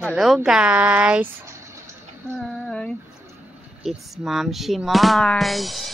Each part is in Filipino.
Hello guys! Hi! It's Mom She Mars.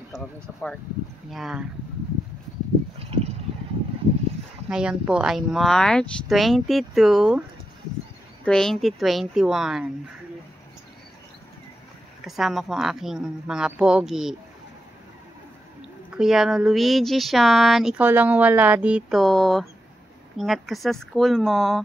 Dito kami sa park. Yeah. Ngayon po ay March 22, 2021. Kasama ko ang aking mga pogi. Kuya Luigi Sean, ikaw lang wala dito. Ingat ka sa school mo.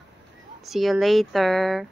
See you later.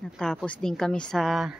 Natapos din kami sa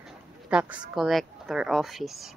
tax collector office.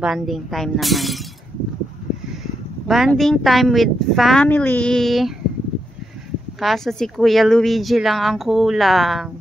Banding time naman. Banding time with family. Kaso si Kuya Luigi lang ang kulang.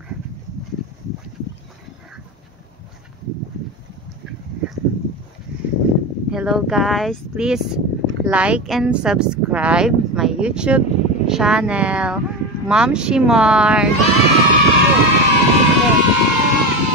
Hello guys, please like and subscribe my YouTube channel. Mom Shimar.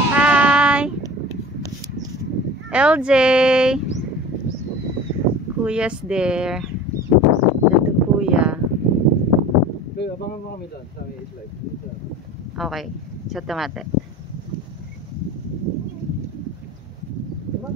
Hi. LJ. Kuya's there. Dito kuya. Babe, abangan mo kami doon sa may slide. Dito. Okay. Sa tomate. Diba?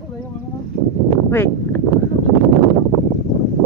Ano. Wait.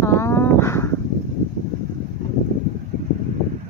Ah.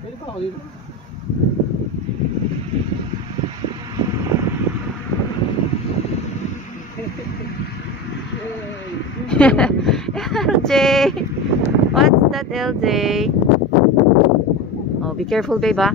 Pwede pa ako dito? LJ. What's that, LJ? Oh, be careful, babe, ah.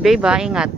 Babe, ah, ingat.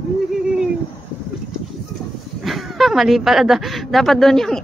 Mali pala. Da dapat doon yung,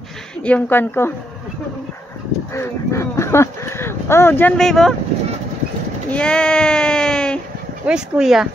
yung kon ko. oh, dyan, babe, oh. Yay! Where's kuya?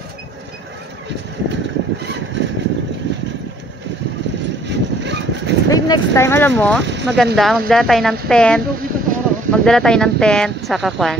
Babe, next time, alam mo, maganda, magdala tayo ng tent. Dito kita sa araw. Magdala tayo ng tent, saka kwan,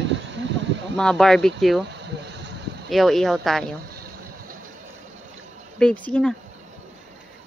mga barbecue. Ihaw-ihaw tayo. Babe, sige na.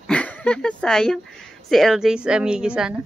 Sayang. Si LJ sa amigi sana.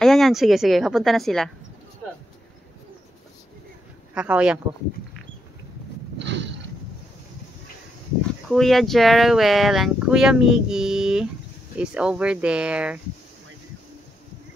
Ayan yan, sige, sige. Papunta na sila. Kakawayan ko. Kuya Jerwell and Kuya Miggy is over there.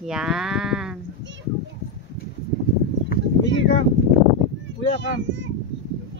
Yan. Miggy, come. Kuya, come.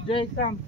Jay, come.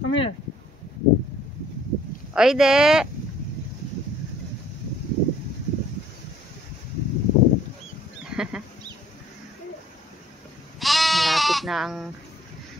Come here. Oy, de! Malapit na ang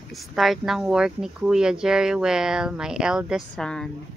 start ng work ni Kuya Jerrywell, my eldest son.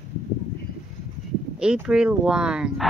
April 1.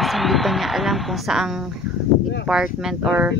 Kasi hindi pa niya alam kung saang department or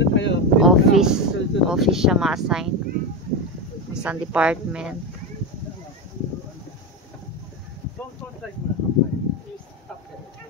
office office siya ma-assign. Saan department.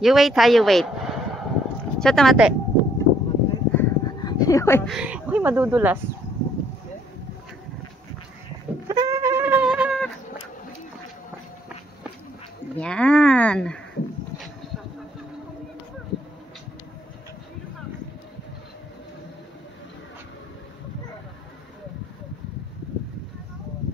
You wait ha, you wait. Siya tamate. You. Uy, madudulas. Yan.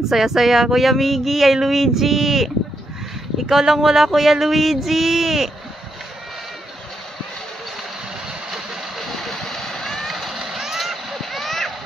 Saya-saya, Kuya Miggy, ay Luigi. Ikaw lang wala, Kuya Luigi.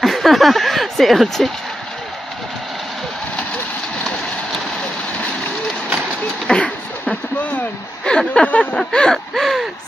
si LG.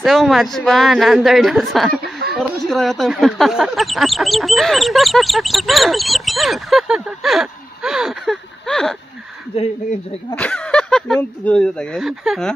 So much fun under the sun. Para nasira yata yung. Jay, nag-enjoy ka? You want to do it again? Ha?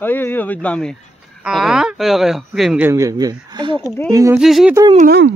Oh, you, you with mommy. Ah? Okay, kayo, kayo. Game, game, game, game. Ayoko, babe. Sige, sige, try mo lang.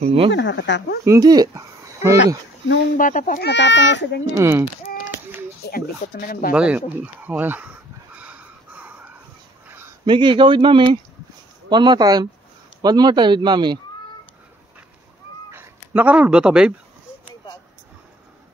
Hindi Ano? ba nakakatakot? Hindi. Okay. Noong bata pa ako, matapang ako sa ganyan. Mm. Eh, ang likot naman ng bata ko. Okay. Mickey, go with mommy. One more time. One more time with mommy. Nakaroll ba to, babe?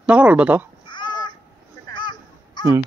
Nakaroll ba to? Hmm.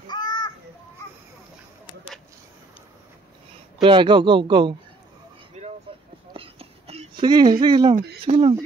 Kaya, go, go, go. Sige, sige lang. Sige lang.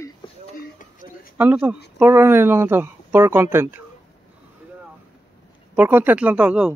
Ano to? For ano lang to? For content. For content lang to, go.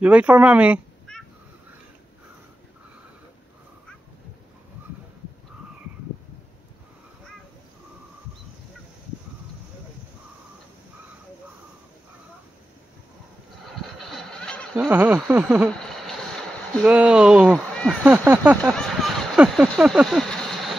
You wait for mommy. Go.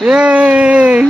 Yay!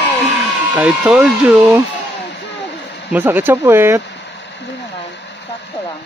I told you. Masakit sa puwet. Hindi naman. Sakto lang.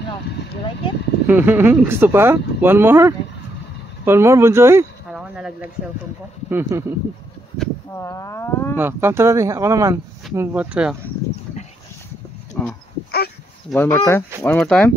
No, you like it? Gusto pa? One more? One more, Bunjoy? Alam ko nalaglag cellphone ko. Wow. no, come to daddy. Ako naman. Buat sa'yo. Oh. One more time? One more time?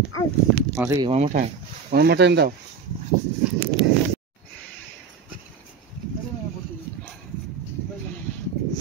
Oh, sige, one more time. One more time daw.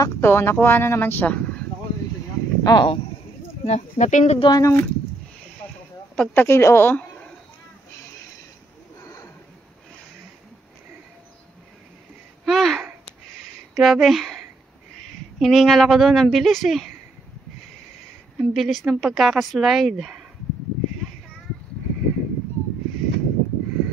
Sakto, nakuha na naman siya. Oo. Na, napindot gawa ng pagtakil, oo. Ah, grabe. Hiningal ako doon. Ang bilis eh. Ang bilis ng pagkakaslide.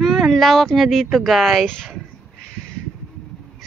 Ah, ang lawak niya dito guys.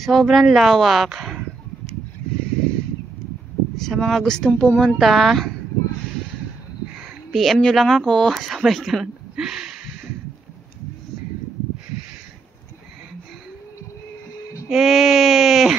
Sobrang lawak. Sa mga gustong pumunta, PM nyo lang ako. Sabay ka lang. Eh.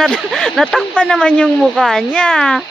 Nat natakpan naman yung mukha niya.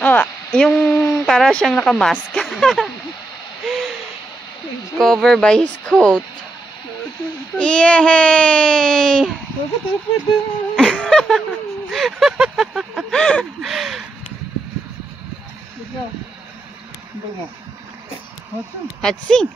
Oh, yung para siyang nakamask. Cover by his coat. Yay! Let's sing.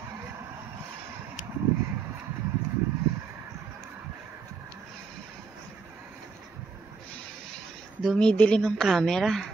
Dumidilim ang camera.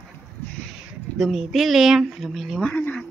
Dumidilim, lumiliwanag.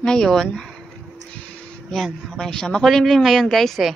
Ngayon, yan, okay siya. Makulimlim ngayon guys eh.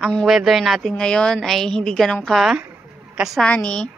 Ang weather natin ngayon ay hindi ganun ka kasani,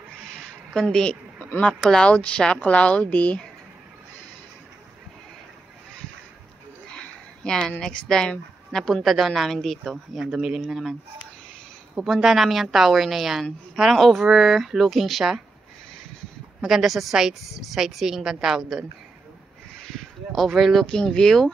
kundi ma-cloud siya, cloudy. Yan, next time, napunta daw namin dito. Yan, dumilim na naman. Pupunta namin yung tower na yan. Parang overlooking siya. Maganda sa sights, sightseeing bang tawag doon. Overlooking view.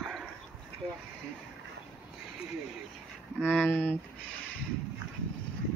And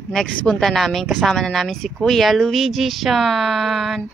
next punta namin, kasama na namin si Kuya Luigi Sean.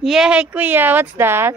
Yay, Kuya! What's that?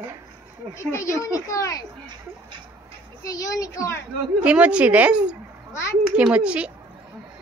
It's a unicorn. It's a unicorn. Kimochi des? What? Kimochi?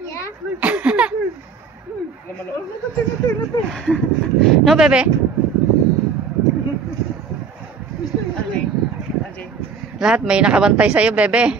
Yeah? No, bebe? Lahat may nakabantay sa'yo, bebe.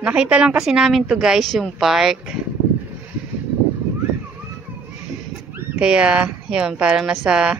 Nakita lang kasi namin to guys, yung park. Kaya, yun, parang nasa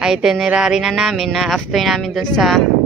itinerary na namin na after namin dun sa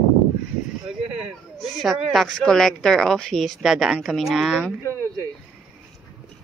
sa tax collector office, dadaan kami ng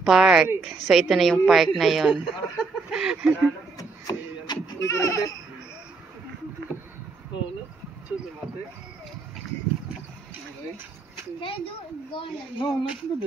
park. So, ito na yung park na yon.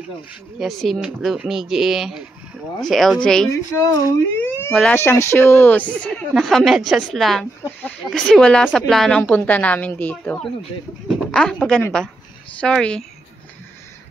Down. Yes, si eh. One, Si LJ. Wala siyang shoes. Nakamedyas lang. Kasi wala sa plano ang punta namin dito. Ah, pag ganun ba? Sorry.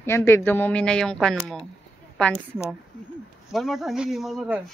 Yan babe, dumumi na yung kan mo. Pants mo. One more time, Miggy, one more time.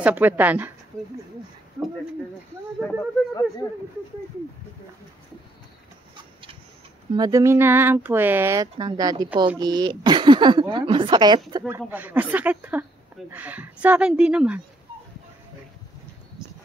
Sa puwetan. Madumi na ang puwet ng Daddy Pogi. Masakit. Masakit ha. Sa akin di naman.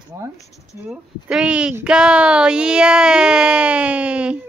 One, two, Three, go! Yay!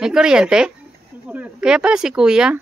May kuryente? Kaya pala si kuya.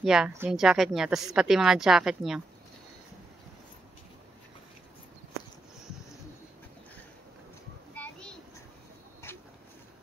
Yeah, yung jacket niya. Tapos pati mga jacket niya.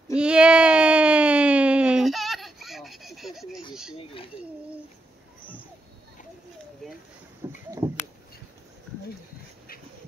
Yay!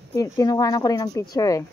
Tin- Tinukuhanan ko rin ng picture eh.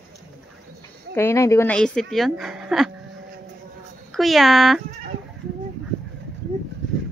Kanina hindi ko naisip yun. Kuya!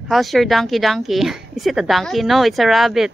How's your donkey donkey? Is it a donkey? No, it's a rabbit.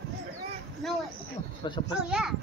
No. Oh yeah.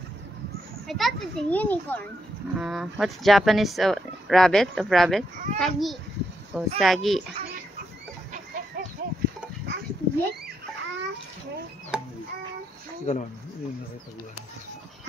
I thought it's a unicorn. Uh, what's Japanese uh, rabbit? Of rabbit? Sagi. Oh, sagi.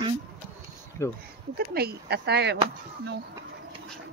Hmm? Go. Look at my attire. Oh, no.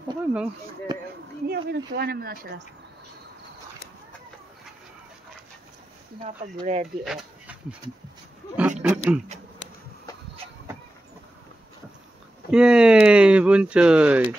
Okay no. Hindi ako pinagkawa naman na sila. Hindi nakapag-ready eh. Yay! Bunchoy!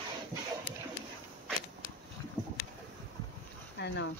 Ano?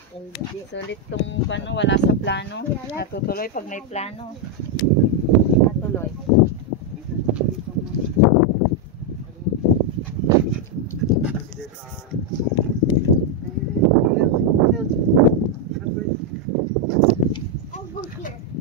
Sulit tong ano, wala sa plano. Natutuloy pag may plano. Natuloy.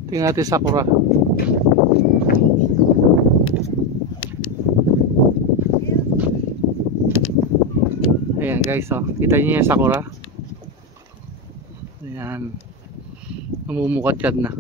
Tingnan natin Sakura. Ayan guys, oh. kita niyo yung Sakura? Ayan. Namumukat yan na.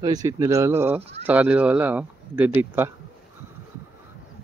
Ay, sweet ni Lolo, oh. Saka ni Lola, oh. Dedate pa.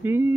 Eee.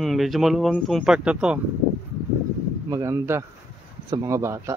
Hmm, medyo maluwang tong park na to. Maganda sa mga bata.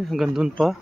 Ay, hanggang dun pa.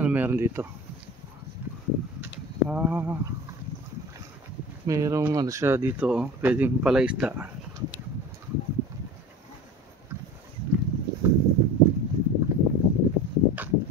Ano meron dito? Ah, merong ano siya dito, oh, pwedeng palaisda.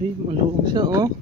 Ay, maluwang siya, oh.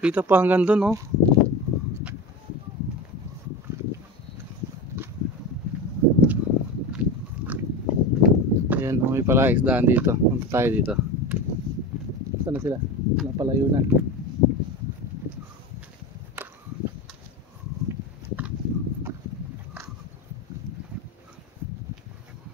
Kita pa hanggang doon, oh. Ayan, oh, may palaisdaan dito. Punta tayo dito. Saan na sila? Napalayo na.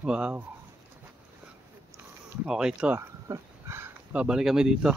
Wow. Okay to ah. Babalik kami dito.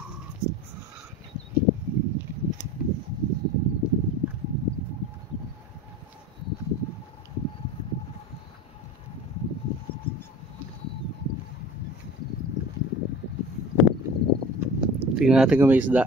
Tingnan natin kung may isda.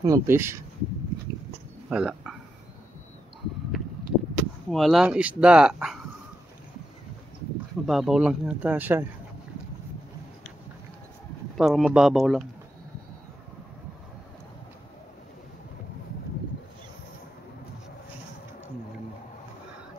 Anong fish? Wala. Walang isda. Mababaw lang yata siya eh. Parang mababaw lang.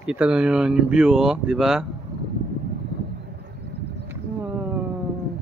Kita na nyo yung view oh, di ba? Wow.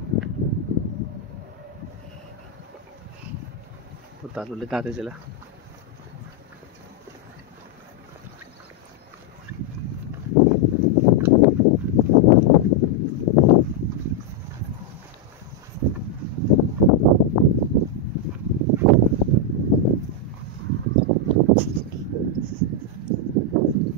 Punta ulit natin sila.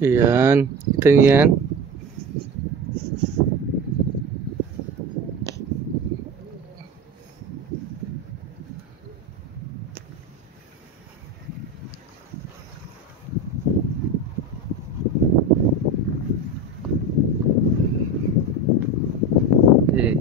Ayan. Kita niyo yan? Eh.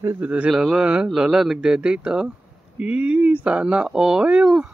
Ito si Lola. Lola nagde-date oh. Eee, sana oil.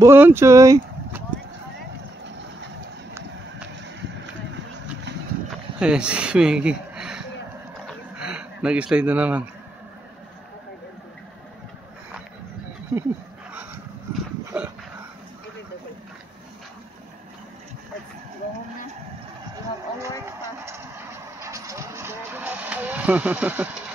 Bonchoy! Ayan si Mickey. Nag-slide na naman.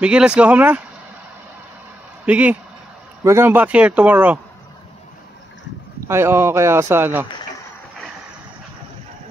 Mickey, let's go home na. Mickey, we're going back here tomorrow. Ay, oo, kaya sa ano.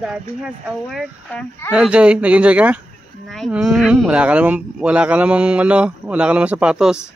Daddy has a work pa. LJ, nag-enjoy ka? Night. Hmm, wala ka namang, wala ka namang ano, wala ka namang sapatos.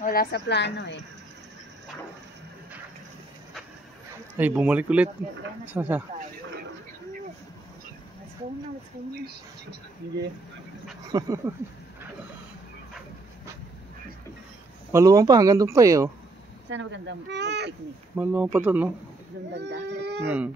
Wala sa plano eh. Ay, bumalik ulit. Saan siya? Let's go na, let's go na. Maluwang pa, hanggang doon pa eh, oh. Sana maganda mag-picnic. Maluwang pa doon, no? Doon banda. Hmm.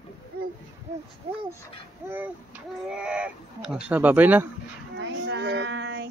Ah, siya, bye-bye na. Bye-bye.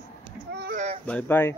Bye-bye.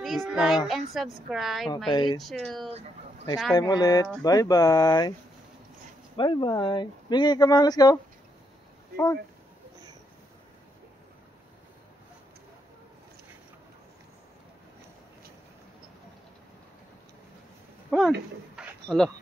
Please like and subscribe my. YouTube. Next time Channel. ulit. Bye-bye. Bye-bye. Bigay, come on, let's go. On. Alo.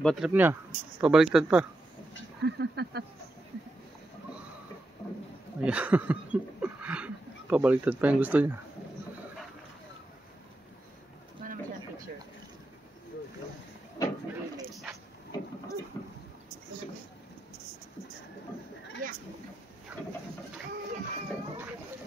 Bad trip niya. Pabaliktad pa. Ayan. Pabaliktad pa yung gusto niya. Naman?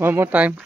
One more time.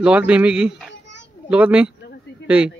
Look at me, Miggy. Look at me. Hey.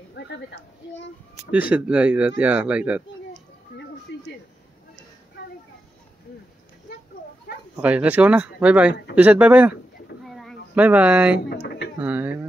You said like that. Yeah, like that. Okay, let's go na. Bye bye. You said bye bye na. Bye bye.